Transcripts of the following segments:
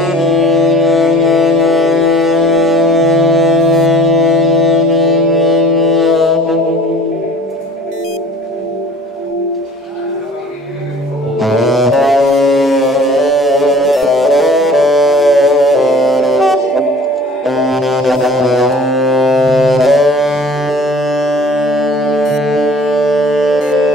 Oh,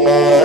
Amen.